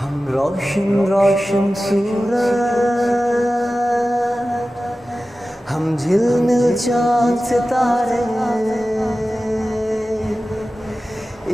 हम रोशन रोशन सूरज। हम झिलमिल चाँद सितारे।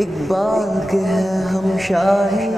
इकबाल के हैं हम शाही।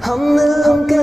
हम मिल के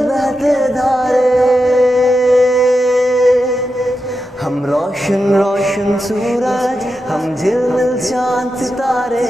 हम रोशन रोशन सूरज, हम झिलमिल चाँद सितारे।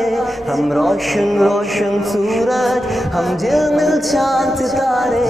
हम रोशन रोशन सूरज, हम झिलमिल चाँद सितारे।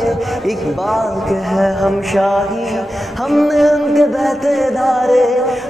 इकबाल के हैं हम शाही हम मिल के बहते धारे।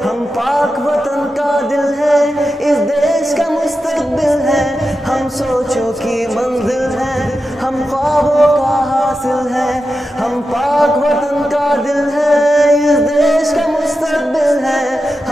हम पाक वतन का दिल है, इस देश का मुस्तकबिल है। हम सोचों की मंजिल है, हम ख्वाबों का हासिल है।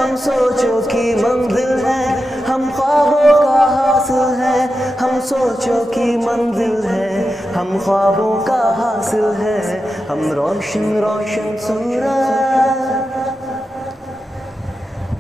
हम सोचों की मंजिल है, हम ख्वाबों का हासिल है। हम सोचों की मंजिल है, हम ख्वाबों का हासिल है। हम रोशन रोशन सूरज।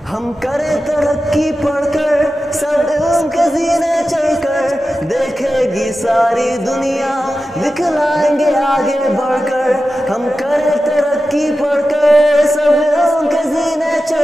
हम करें तरक्की पढ़कर, सब इल्म के जीने चढ़कर देखेगी सारी दुनिया, दिखलाएँगे आगे बढ़कर। हम करें तरक्की पढ़कर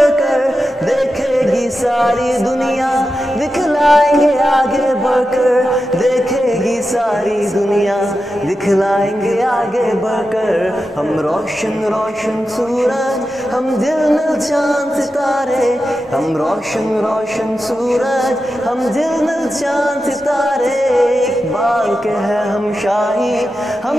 चढ़कर देखेगी सारी दुनिया दिखलाएँगे आगे बढ़कर। देखेगी सारी दुनिया दिखलाएँगे आगे बढ़कर। हम रोशन रोशन सूरज, हम दिल में चाँद सितारे। हम रोशन रोशन सूरज, हम दिल में चाँद सितारे। इकबाल के हैं हम शाही, हम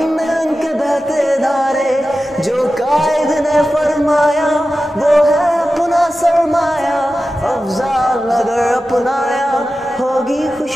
में उनके बहते धारे जो कायद ने फरमाया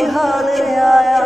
खुशहाल आया,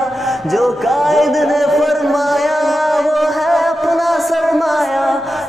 जो कायद ने फरमाया, वो है अपना सरमाया।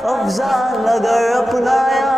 अफजाल अगर अपनाया,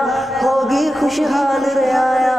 होगी खुशहाल आया।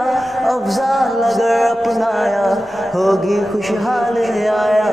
अफजाल अगर अपनाया, होगी खुशहाल आया।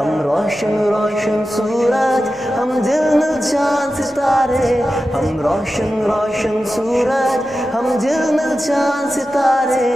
हम रोशन रोशन सूरज, हम दिल में चाँद सितारे हम रोशन रोशन सूरज हम में चाँद सितारे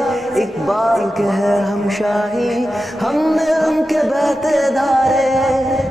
इकबाल के कह हम शाही हम में के बहते धारे